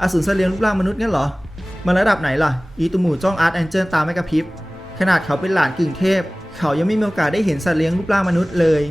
อสูรเสลียงรูปร่างมนุษย์งั้นเหรอ มันระดับไหนล่ะ อีตูหมูจ้องอาร์ตแองเจิลตามไม่กระพริบ ขนาดเขาเป็นหลานกึ่งเทพ เขายังไม่มีโอกาสได้เห็นสัตว์เลี้ยงรูปร่างมนุษย์เลย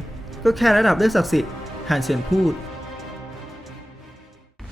ก็แค่ระดับเลือดศักดิ์สิทธิ์หันเฉินพูด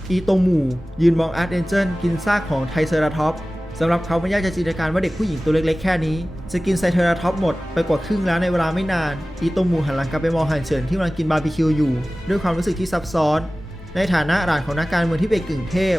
อีโตหมู่ยืนมองอาร์ตแองเจิลกินซากของไทเซราท็อปสำหรับเขาไม่ยากจะจินตนาการว่าเด็กผู้หญิงตัวเล็กๆแค่นี้ จะกินไซเทอราท็อปหมดไปกว่าครึ่งแล้วในเวลาไม่นาน อีโตหมู่หันหลังกลับไปมองหันเฉินที่กำลังกินบาร์บีคิวอยู่ ด้วยความรู้สึกที่ซับซ้อน ในฐานะหลานของนักการเมืองที่เป็นกึ่งเทพ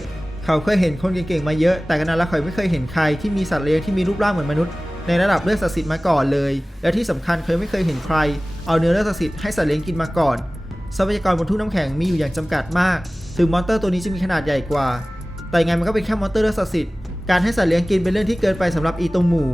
เขาเคยเห็นคนเก่งๆมาเยอะ แต่กันนั้นแล้วเขาไม่เคยเห็นใครที่มีสัตว์เลี้ยงที่มีรูปร่างเหมือนมนุษย์ในระดับเลือดศักดิ์สิทธิ์มาก่อนเลย และที่สำคัญเคยไม่เคยเห็นใคร เอาเนื้อเลือดศักดิ์สิทธิ์ให้สัตว์เลี้ยงกินมาก่อน ทรัพยากรบนทุ่งน้ำแข็งมีอยู่อย่างจำกัดมาก ถึงมอนเตอร์ตัวนี้จะมีขนาดใหญ่กว่า แต่งไงมันก็เป็นแค่มอนเตอร์เลือดศักดิ์สิทธิ์ การให้สัตว์เลี้ยงกินเป็นเรื่องที่เกินไปสำหรับอีตงหมู่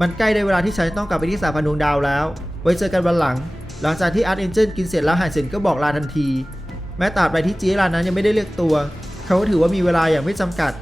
มันใกล้ได้เวลาที่ฉันต้องกลับไปที่สาพันดวงดาวแล้ว ไว้เจอกันวันหลัง หลังจากที่อาร์ตเอนเจนกินเสร็จแล้วหานเซนก็บอกลาทันที แม้ตราบใดที่จีรานนั้นยังไม่ได้เลือกตัว เขาถือว่ามีเวลาอย่างไม่จำกัด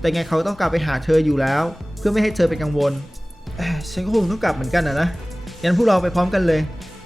แต่ไงเขาต้องกลับไปหาเธออยู่แล้ว เพื่อไม่ให้เธอเป็นกังวลฉันก็คงต้องกลับเหมือนกันนะนะงั้นพวกเราไปพร้อมกันเลย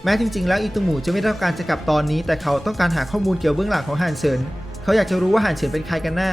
แม้จริง ๆ แล้วอีตุหมูจะไม่ต้องการจะกลับตอนนี้ แต่เขาต้องการหาข้อมูลเกี่ยวเบื้องหลังของฮันเฉินเขาอยากจะรู้ว่าฮันเฉินเป็นใครกันแน่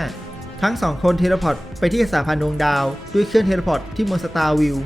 ทั้งสองคนเทเลพอร์ตไปที่สาพันดวงดาว ด้วยเครื่องเทเลพอร์ตที่เมืองสตาร์วิว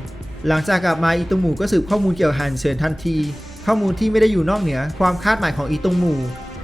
หลังจากกลับมาอีตุหมูก็สืบข้อมูลเกี่ยวกับฮันเฉินทันที ข้อมูลที่ไม่ได้อยู่นอกเหนือความคาดหมายของอีตุหมู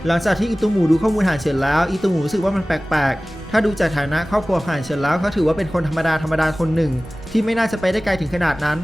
หลังจากที่อีตุหมูดูข้อมูลฮันเฉินแล้วอีตุหมูรู้สึกว่ามันแปลกๆ ถ้าดูจากฐานะครอบครัวฮันเฉินแล้วเขาถือว่าเป็นคนธรรมดาธรรมดาคนหนึ่ง ที่ไม่น่าจะไปได้ไกลถึงขนาดนั้น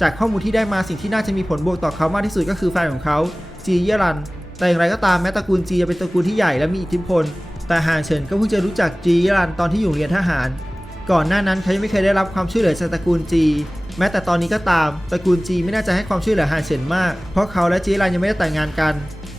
จากข้อมูลที่ได้มาสิ่งที่น่าจะมีผลบวกต่อเขามากที่สุดก็คือแฟนของเขาจีเยรัน แต่อย่างไรก็ตามแม้ตระกูลจีจะเป็นตระกูลที่ใหญ่และมีอิทธิพล แต่ฮานเฉินก็เพิ่งจะรู้จักจีเยรันตอนที่อยู่เรียนทหาร ก่อนหน้านั้นเขายังไม่เคยได้รับความช่วยเหลือจากตระกูลจีแม้แต่ตอนนี้ก็ตามตระกูลจีไม่น่าจะให้ความช่วยเหลือฮานเฉินมาก เพราะเขาและจีรันยังไม่ได้แต่งงานกัน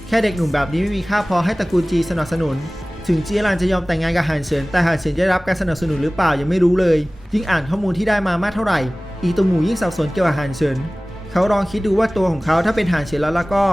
แค่เด็กหนุ่มแบบนี้ไม่มีค่าพอให้ตระกูลจีสนับสนุน ถึงจีรันจะยอมแต่งงานกับฮานเฉินแต่ฮานเฉินจะรับการสนับสนุนหรือเปล่ายังไม่รู้เลย ยิ่งอ่านข้อมูลที่ได้มามากเท่าไหร่ อีตัวหมูยิ่งสับสนเกี่ยวกับฮานเฉินเขาลองคิดดูว่าตัวของเขาถ้าเป็นหานเฉียนแล้วแล้วก็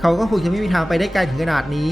เขาก็คงจะไม่มีทางไปได้ไกลถึงขนาดนี้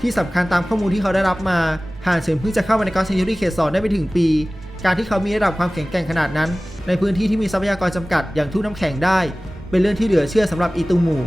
ที่สำคัญตามข้อมูลที่เขาได้รับมาหานเฉินเพิ่งจะเข้ามาในกอล์ฟเซนจูรี่เขตสองได้ไม่ถึงปี การที่เขามีระดับความแข็งแกร่งขนาดนั้น ในพื้นที่ที่มีทรัพยากรจำกัดอย่างทุ่น้ำแข็งได้ เป็นเรื่องที่เหลือเชื่อสำหรับอีตุงหมู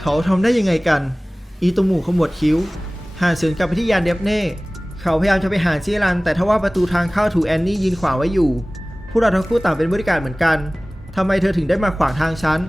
เขาทำได้ยังไงกัน อีตุงหมูขมวดคิ้วหานเฉินกลับไปที่ยานเดฟเน่ เขาพยายามจะไปหาเจียรัน แต่ทว่าประตูทางเข้าถูกแอนนี่ยืนขวางไว้อยู่พวกเราทั้งคู่ต่างเป็นบริการเหมือนกันทำไมเธอถึงได้มาขวางทางฉัน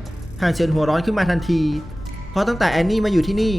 ฮานเฉินหัวร้อนขึ้นมาทันที เพราะตั้งแต่แอนนี่มาอยู่ที่นี่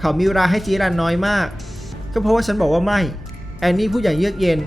เขามีเวลาให้จีรันน้อยมาก ก็เพราะว่าฉันบอกว่าไม่ แอนนี่พูดอย่างเยือกเย็น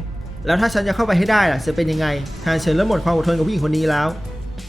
แล้วถ้าฉันจะเข้าไปให้ได้ล่ะจะเป็นยังไงฮานเฉินเริ่มหมดความอดทนกับผู้หญิงคนนี้แล้ว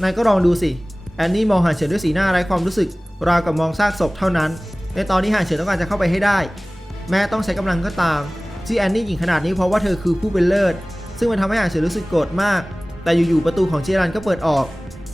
นายก็ลองดูสิ แอนนี่มองฮานเฉินด้วยสีหน้าไร้ความรู้สึก ราวกับมองซากศพเท่านั้น ในตอนนี้ฮานเฉินต้องการจะเข้าไปให้ได้ แม้ต้องใช้กำลังก็ตามที่แอนนี่หญิงขนาดนี้เพราะว่าเธอคือผู้เป็นเลิศ ซึ่งมันทำให้ฮานเฉินรู้สึกโกรธมาก แต่อยู่ๆประตูของเจรันก็เปิดออก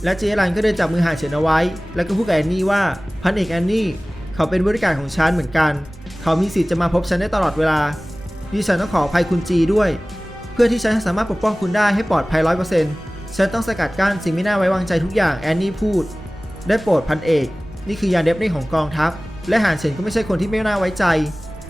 และเจรันก็เดินจับมือหานเฉินเอาไว้ แล้วก็พูดกับแอนนี่ว่าพันเอกแอนนี่เขาเป็นบริการของฉันเหมือนกัน เขามีสิทธิ์จะมาพบฉันได้ตลอดเวลาดิฉันต้องขออภัยคุณจีด้วย เพื่อที่ฉันจะสามารถปกป้องคุณได้ให้ปลอดภัยร้อยเปอร์เซ็นต์ฉันต้องสกัดกั้นสิ่งไม่น่าไว้วางใจทุกอย่างแอนนี่พูด ได้โปรดพันเอก นี่คือยาเดฟเน่ของกองทัพ และหานเฉินก็ไม่ใช่คนที่ไม่น่าไว้ใจ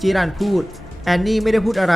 จีรันพูด แอนนี่ไม่ได้พูดอะไร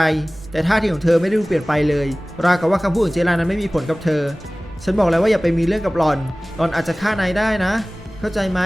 แต่ท่าทีของเธอไม่ได้ดูเปลี่ยนไปเลย ราวกับว่าคำพูดของเจรันนั้นไม่มีผลกับเธอ ฉันบอกแล้วว่าอย่าไปมีเรื่องกับหลอน หลอนอาจจะฆ่านายได้นะ เข้าใจไหม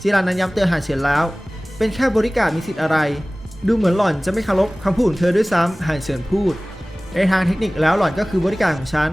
จีรันนั้นย้ำเตือนหานเฉินแล้ว เป็นแค่บริการมีสิทธิ์อะไร ดูเหมือนหล่อนจะไม่เคารพคำพูดของเธอด้วยซ้ำหานเฉินพูด ในทางเทคนิคแล้วหล่อนก็คือบริการของฉัน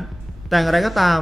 แต่อย่างไรก็ตาม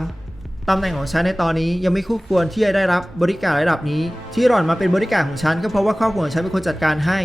ตำแหน่งของฉันในตอนนี้ยังไม่คู่ควรที่จะได้รับบริการระดับนี้ ที่หล่อนมาเป็นบริการของฉันก็เพราะว่าครอบครัวของฉันเป็นคนจัดการให้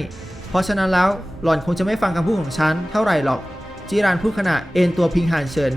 เพราะฉะนั้นแล้วหล่อนคงจะไม่ฟังคำพูดของฉันเท่าไหร่หรอก จีรานพูดขณะเอ็นตัวพิงหานเฉิน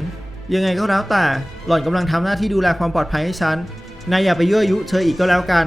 ยังไงก็แล้วแต่หล่อนกำลังทำหน้าที่ดูแลความปลอดภัยให้ฉัน นายอย่าไปยั่วยุเธออีกก็แล้วกัน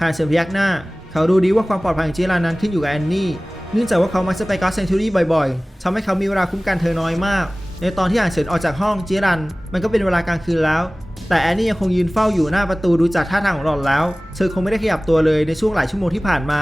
หานเฉินพยักหน้า เขาดูดีว่าความปลอดภัยของจีรานนั้นขึ้นอยู่กับแอนนี่ เนื่องจากว่าเขามักจะไปกอสเซนทูรี่บ่อยๆทำให้เขามีเวลาคุ้มกันเธอน้อยมาก ในตอนที่หานเฉินออกจากห้องจีรัน มันก็เป็นเวลากลางคืนแล้ว แต่แอนนี่ยังคงยืนเฝ้าอยู่หน้าประตูดูจากท่าทางของหล่อนแล้ว เธอคงไม่ได้ขยับตัวเลยในช่วงหลายชั่วโมงที่ผ่านมา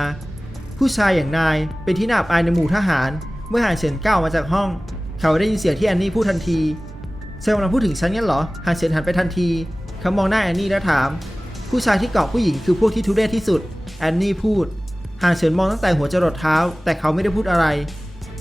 ผู้ชายอย่างนายเป็นที่น่าอับอายในหมู่ทหาร เมื่อหานเฉินก้าวมาจากห้อง เขาได้ยินเสียงที่แอนนี่พูดทันทีเธอกำลังพูดถึงฉันงั้นเหรอหานเฉินหันไปทันทีเขามองหน้าแอนนี่แล้วถาม ผู้ชายที่เกาะผู้หญิงคือพวกที่ทุเรศที่สุดแอนนี่พูดหานเฉินมองตั้งแต่หัวจรดเท้า แต่เขาไม่ได้พูดอะไร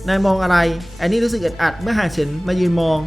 นายมองอะไรแอนนี่รู้สึกอึดอัดเมื่อหานเฉินมายืนมอง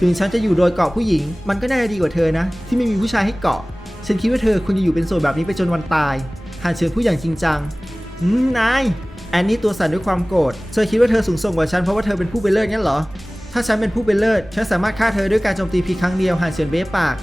ถึงฉันจะอยู่โดยเกาะผู้หญิง มันก็น่าจะดีกว่าเธอนะ ที่ไม่มีผู้ชายให้เกาะ ฉันคิดว่าเธอควรจะอยู่เป็นโสดแบบนี้ไปจนวันตายหานเฉินพูดอย่างจริงจังอืมนายแอนนี่ตัวสั่นด้วยความโกรธเธอคิดว่าเธอสูงส่งกว่าฉันเพราะว่าเธอเป็นผู้เป็นเลิศงั้นเหรอ ถ้าฉันเป็นผู้เป็นเลิศฉันสามารถฆ่าเธอด้วยการโจมตีเพียงครั้งเดียวหานเฉินเบ้ปาก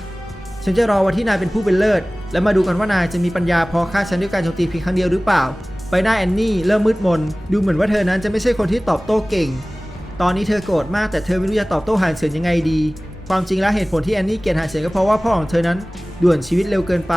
ฉันจะรอวันที่นายเป็นผู้เป็นเลิศแล้วมาดูกันว่านายจะมีปัญญาพอฆ่าฉันด้วยการโจมตีเพียงครั้งเดียวหรือเปล่าใบหน้าแอนนี่เริ่มมืดมน ดูเหมือนว่าเธอนั้นจะไม่ใช่คนที่ตอบโต้เก่ง ตอนนี้เธอโกรธมากแต่เธอไม่รู้จะตอบโต้หานเฉินยังไงดี ความจริงแล้วเหตุผลที่แอนนี่เกลียดหานเฉินก็เพราะว่าพ่อของเธอนั้นด่วนชีวิตเร็วเกินไป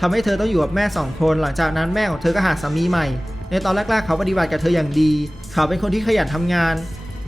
ทำให้เธอต้องอยู่กับแม่สองคน หลังจากนั้นแม่ของเธอก็หาสามีใหม่ ในตอนแรกๆเขาปฏิบัติกับเธออย่างดี เขาเป็นคนที่ขยันทำงาน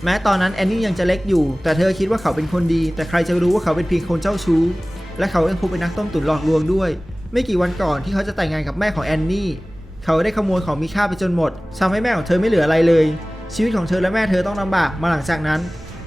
แม้ตอนนั้นแอนนี่ยังจะเล็กอยู่ แต่เธอคิดว่าเขาเป็นคนดี แต่ใครจะรู้ว่าเขาเป็นเพียงคนเจ้าชู้ และเขายังคงเป็นนักต้มตุ๋นหลอกลวงด้วย ไม่กี่วันก่อนที่เขาจะแต่งงานกับแม่ของแอนนี่ เขาได้ขโมยของมีค่าไปจนหมดทำให้แม่ของเธอไม่เหลืออะไรเลย ชีวิตของเธอและแม่เธอต้องลำบากมาหลังจากนั้น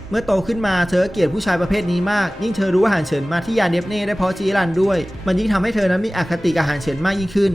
เมื่อโตขึ้นมาเธอเกลียดผู้ชายประเภทนี้มาก ยิ่งเธอรู้ว่าหานเฉินมาที่ยานเดฟเน่ได้เพราะจีรันด้วย มันยิ่งทำให้เธอนั้นมีอคติกับหานเฉินมากยิ่งขึ้น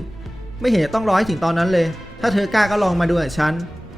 ไม่เห็นจะต้องร้อยถึงตอนนั้นเลย ถ้าเธอกล้าก็ลองมาดูกับฉัน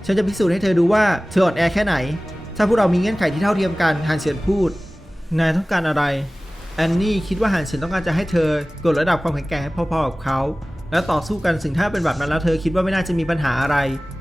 ฉันจะพิสูจน์ให้เธอดูว่าเธออ่อนแอแค่ไหน ถ้าพวกเรามีเงื่อนไขที่เท่าเทียมกันหานเฉินพูด นายต้องการอะไรแอนนี่คิดว่าหานเฉินต้องการจะให้เธอกดระดับความแข็งแกร่งให้พอๆกับเขา แล้วต่อสู้กันสิ่งถ้าเป็นแบบนั้นแล้วเธอคิดว่าไม่น่าจะมีปัญหาอะไร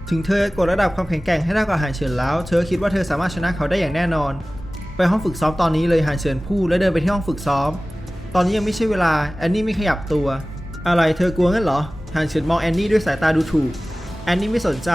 ถึงเธอกดระดับความแข็งแกร่งให้ได้กว่าหานเฉินแล้ว เธอคิดว่าเธอสามารถชนะเขาได้อย่างแน่นอน ไปห้องฝึกซ้อมตอนนี้เลยหานเฉินพูดและเดินไปที่ห้องฝึกซ้อม ตอนนี้ยังไม่ใช่เวลาแอนนี่ไม่ขยับตัว อะไรเธอกลัวงั้นเหรอหานเฉินมองแอนนี่ด้วยสายตาดูถูกแอนนี่ไม่สนใจ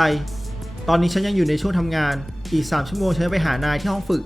ตอนนี้ฉันยังอยู่ในช่วงทำงาน อีก 3 ชั่วโมงฉันจะไปหานายที่ห้องฝึก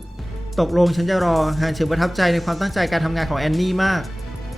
ตกลงฉันจะรอหานเฉินประทับใจในความตั้งใจการทำงานของแอนนี่มาก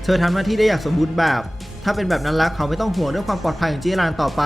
เธอทำหน้าที่ได้อย่างสมบูรณ์แบบ ถ้าเป็นแบบนั้นแล้วเขาไม่ต้องห่วงเรื่องความปลอดภัยของจีรานต่อไป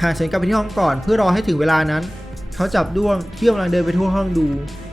หานเฉินกลับไปที่ห้องก่อนเพื่อรอให้ถึงเวลานั้น เขาจับด้วงที่กำลังเดินไปทั่วห้องดู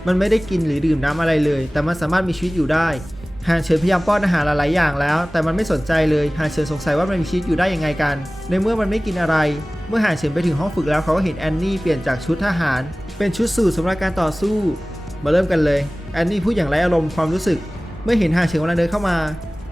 มันไม่ได้กินหรือดื่มน้ำอะไรเลย แต่มันสามารถมีชีวิตอยู่ได้หานเฉินพยายามป้อนอาหารหลายๆอย่างแล้ว แต่มันไม่สนใจเลยหานเฉินสงสัยว่ามันมีชีวิตอยู่ได้ยังไงกัน ในเมื่อมันไม่กินอะไร เมื่อหานเฉินไปถึงห้องฝึกแล้วเขาก็เห็นแอนนี่เปลี่ยนจากชุดทหาร เป็นชุดสูทสำหรับการต่อสู้ มาเริ่มกันเลย แอนนี่พูดอย่างไร้อารมณ์ความรู้สึก เมื่อเห็นหานเฉินกำลังเดินเข้ามา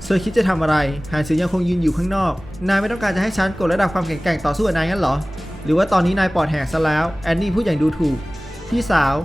เธอคิดจะทำอะไรหานเฉินยังคงยืนอยู่ข้างนอก นายไม่ต้องการจะให้ฉันกดระดับความแข็งแกร่งต่อสู้กับนายงั้นเหรอ หรือว่าตอนนี้นายปอดแหกซะแล้ว แอนนี่พูดอย่างดูถูก พี่สาว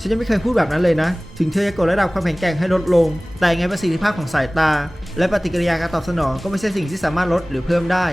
ฉันยังไม่เคยพูดแบบนั้นเลยนะ ถึงเธอจะกดระดับความแข็งแกร่งให้ลดลง แต่ไงประสิทธิภาพของสายตา และปฏิกิริยาการตอบสนองก็ไม่ใช่สิ่งที่สามารถลดหรือเพิ่มได้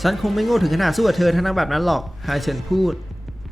ฉันคงไม่โง่ถึงขนาดสู้กับเธอทั้งนั้นแบบนั้นหรอกหานเฉินพูด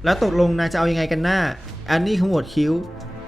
แล้วตกลงนายจะเอายังไงกันหน้า แอนนี่ขมวดคิ้ว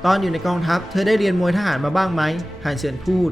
ตอนอยู่ในกองทัพ เธอได้เรียนมวยทหารมาบ้างไหมหานเฉินพูด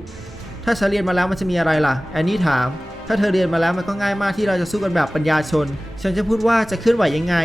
ถ้าฉันเรียนมาแล้วมันจะมีอะไรล่ะ แอนนี่ถาม ถ้าเธอเรียนมาแล้วมันก็ง่ายมากที่เราจะสู้กันแบบปัญญาชน ฉันจะพูดว่าจะเคลื่อนไหวยังไง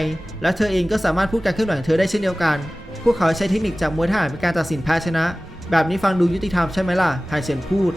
และเธอเองก็สามารถพูดการเคลื่อนไหวของเธอได้เช่นเดียวกัน พวกเขาใช้เทคนิคจากมวยทหารเป็นการตัดสินแพ้ชนะ แบบนี้ฟังดูยุติธรรมใช่ไหมล่ะหานเฉินพูด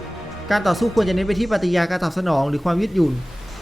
การต่อสู้ควรจะเน้นไปที่ปฏิยาการตอบสนองหรือความยืดหยุ่น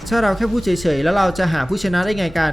ถ้าเราแค่พูดเฉยๆแล้วเราจะหาผู้ชนะได้ไงกัน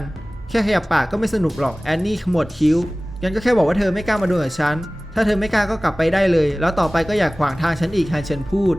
แค่ขยับปากก็ไม่สนุกหรอกแอนนี่ขมวดคิ้วงั้นก็แค่บอกว่าเธอไม่กล้ามาดูกับฉันถ้าเธอไม่กล้าก็กลับไปได้เลย แล้วต่อไปก็อย่าขวางทางฉันอีกหานเฉินพูด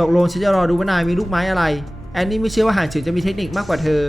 ตกลงฉันจะรอดูว่านายมีลูกไม้อะไร แอนนี่ไม่เชื่อว่าหานเฉินจะมีเทคนิคมากกว่าเธอ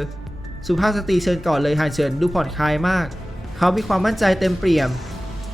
สุภาพสตรีเชิญก่อนเลยหานเฉินดูผ่อนคลายมาก เขามีความมั่นใจเต็มเปี่ยม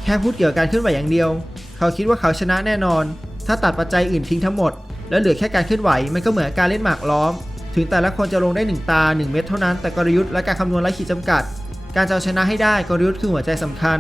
แค่พูดเกี่ยวกับการเคลื่อนไหวอย่างเดียว เขาคิดว่าเขาชนะแน่นอน ถ้าตัดปัจจัยอื่นทิ้งทั้งหมด แล้วเหลือแค่การเคลื่อนไหวมันก็เหมือนการเล่นหมากล้อม ถึงแต่ละคนจะลงได้ 1 ตา 1 เม็ดเท่านั้นแต่กลยุทธ์และการคำนวณไร้ขีดจำกัด การจะเอาชนะให้ได้กลยุทธ์คือหัวใจสำคัญ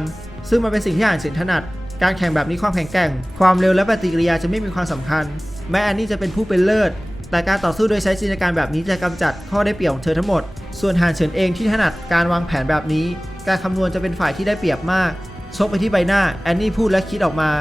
ซึ่งมันเป็นสิ่งที่อ่านเสียนถนัด การแข่งแบบนี้ความแข็งแกร่ง ความเร็วและปฏิกิริยาจะไม่มีความสำคัญ แม้แอนนี่จะเป็นผู้เป็นเลิศ แต่การต่อสู้โดยใช้จินตนาการแบบนี้จะกำจัดข้อได้เปรียบของเธอทั้งหมด ส่วนหานเฉินเองที่ถนัดการวางแผนแบบนี้ การคำนวณจะเป็นฝ่ายที่ได้เปรียบมาก ชกไปที่ใบหน้า แอนนี่พูดและคิดออกมา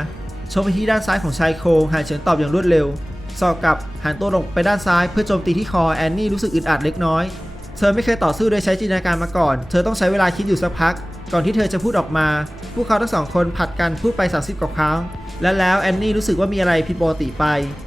ชกไปที่ด้านซ้ายของชายโครงหานเฉินตอบอย่างรวดเร็ว สอกกลับหันตัวลงไปด้านซ้ายเพื่อโจมตีที่คอ แอนนี่รู้สึกอึดอัดเล็กน้อย เธอไม่เคยต่อสู้โดยใช้จินตนาการมาก่อน เธอต้องใช้เวลาคิดอยู่สักพัก ก่อนที่เธอจะพูดออกมา พวกเขาทั้งสองคนผัดกันพูดไป 30กว่าครั้ง และแล้วแอนนี่รู้สึกว่ามีอะไรผิดปกติไป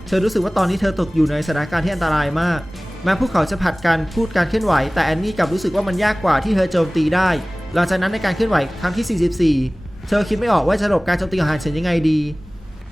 เธอรู้สึกว่าตอนนี้เธอตกอยู่ในสถานการณ์ที่อันตรายมาก แม้พวกเขาจะผัดกันพูดการเคลื่อนไหว แต่แอนนี่กลับรู้สึกว่ามันยากกว่าที่เธอโจมตีได้ หลังจากนั้นในการเคลื่อนไหวครั้งที่ 44 เธอคิดไม่ออกว่าจะหลบการโจมตีของหานเฉินยังไงดี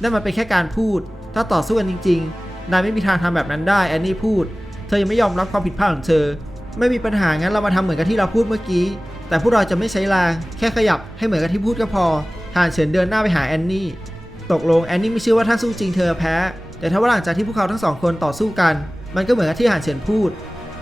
นั่นมันเป็นแค่การพูด ถ้าต่อสู้กันจริงๆ นายไม่มีทางทำแบบนั้นได้แอนนี่พูด เธอยังไม่ยอมรับความผิดพลาดของเธอ ไม่มีปัญหางั้นเรามาทำเหมือนกับที่เราพูดเมื่อกี้ แต่พวกเราจะไม่ใช้แรงแค่ขยับให้เหมือนกับที่พูดก็พอหานเฉินเดินหน้าไปหาแอนนี่ ตกลงแอนนี่ไม่เชื่อว่าถ้าสู้จริงเธอแพ้ แต่ถ้าว่าหลังจากที่พวกเขาทั้งสองคนต่อสู้กัน มันก็เหมือนกับที่หานเฉินพูด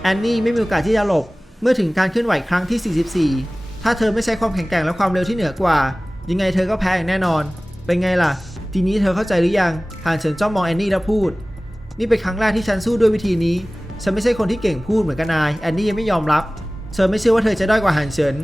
แอนนี่ไม่มีโอกาสที่จะหลบ เมื่อถึงการเคลื่อนไหวครั้งที่ 44 ถ้าเธอไม่ใช้ความแข็งแกร่งและความเร็วที่เหนือกว่า ยังไงเธอก็แพ้อย่างแน่นอน เป็นไงล่ะ ทีนี้เธอเข้าใจหรือยังหานเฉินจ้องมองแอนนี่แล้วพูด นี่เป็นครั้งแรกที่ฉันสู้ด้วยวิธีนี้ ฉันไม่ใช่คนที่เก่งพูดเหมือนกันนาย แอนนี่ยังไม่ยอมรับ เธอไม่เชื่อว่าเธอจะด้อยกว่าหานเฉิน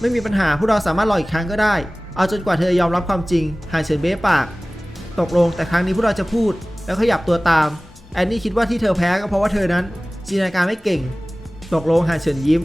ไม่มีปัญหาพวกเราสามารถรออีกครั้งก็ได้ เอาจนกว่าเธอยอมรับความจริงหานเฉินเบ้ปาก ตกลง แต่ครั้งนี้พวกเราจะพูด แล้วขยับตัวตาม แอนนี่คิดว่าที่เธอแพ้ก็เพราะว่าเธอนั้นจินตนาการไม่เก่ง ตกลงหานเฉินยิ้ม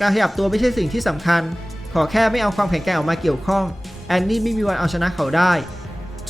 การขยับตัวไม่ใช่สิ่งที่สำคัญ ขอแค่ไม่เอาความแข็งแกร่งออกมาเกี่ยวข้อง แอนนี่ไม่มีวันเอาชนะเขาได้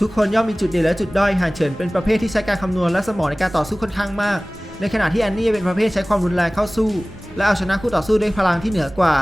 ทุกคนย่อมมีจุดเด่นและจุดด้อยหานเฉินเป็นประเภทที่ใช้การคำนวณและสมองในการต่อสู้ค่อนข้างมาก ในขณะที่แอนนี่เป็นประเภทใช้ความรุนแรงเข้าสู้ และเอาชนะคู่ต่อสู้ด้วยพลังที่เหนือกว่า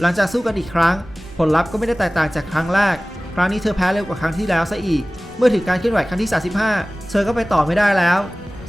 หลังจากสู้กันอีกครั้ง ผลลัพธ์ก็ไม่ได้แตกต่างจากครั้งแรก ครั้งนี้เธอแพ้เร็วกว่าครั้งที่แล้วซะอีก เมื่อถึงการเคลื่อนไหวครั้งที่ 35 เธอก็ไปต่อไม่ได้แล้ว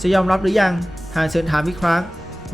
จะยอมรับหรือยังหานเฉินถามอีกครั้ง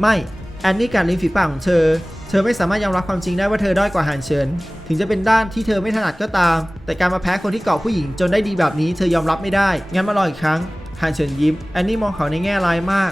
ไม่แอนนี่กัดลิ้นฝีปากของเธอ เธอไม่สามารถยอมรับความจริงได้ว่าเธอด้อยกว่าหานเฉินถึงจะเป็นด้านที่เธอไม่ถนัดก็ตาม แต่การมาแพ้คนที่เกาะผู้หญิงจนได้ดีแบบนี้เธอยอมรับไม่ได้ งั้นมาลองอีกครั้งหานเฉินยิ้มแอนนี่มองเขาในแง่ร้ายมาก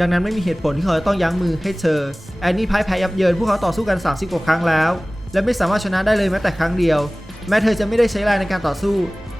ดังนั้นไม่มีเหตุผลที่เขาจะต้องยั้งมือให้เธอ แอนนี่พ่ายแพ้ยับเยินพวกเขาต่อสู้กัน 30กว่าครั้งแล้ว และไม่สามารถชนะได้เลยแม้แต่ครั้งเดียว แม้เธอจะไม่ได้ใช้แรงในการต่อสู้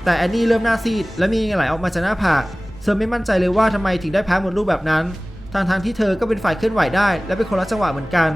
แต่แอนนี่เริ่มหน้าซีด และมีเงื่อไหลออกมาจากหน้าผาก เธอไม่มั่นใจเลยว่าทำไมถึงได้แพ้หมดรูปแบบนั้นทางทางที่เธอก็เป็นฝ่ายเคลื่อนไหวได้ และเป็นคนละจังหวะเหมือนกัน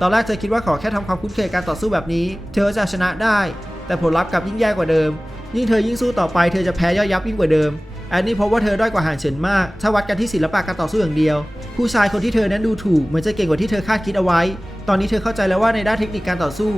ตอนแรกเธอคิดว่าขอแค่ทำความคุ้นเคยกับการต่อสู้แบบนี้ เธอจะชนะได้ แต่ผลลัพธ์กลับยิ่งแย่กว่าเดิม ยิ่งเธอยิ่งสู้ต่อไปเธอจะแพ้ย่อยยับยิ่งกว่าเดิมแอนนี่พบว่าเธอด้อยกว่าหานเฉินมาก ถ้าวัดกันที่ศิลปะการต่อสู้อย่างเดียว ผู้ชายคนที่เธอนั้นดูถูกเหมือนจะเก่งกว่าที่เธอคาดคิดเอาไว้ ตอนนี้เธอเข้าใจแล้วว่าในด้านเทคนิคการต่อสู้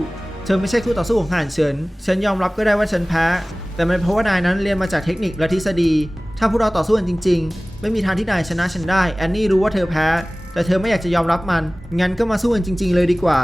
เธอไม่ใช่คู่ต่อสู้ของหานเฉินฉันยอมรับก็ได้ว่าฉันแพ้ แต่มันเพราะว่านายนั้นเรียนมาจากเทคนิคและทฤษฎี ถ้าพวกเราต่อสู้กันจริง ๆ ไม่มีทางที่นายชนะฉันได้ แอนนี่รู้ว่าเธอแพ้ แต่เธอไม่อยากจะยอมรับมัน งั้นก็มาสู้กันจริง ๆ เลยดีกว่า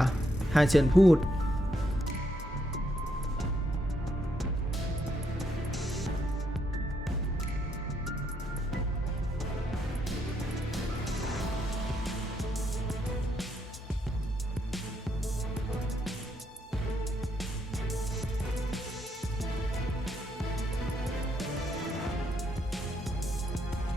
หานเฉินพูด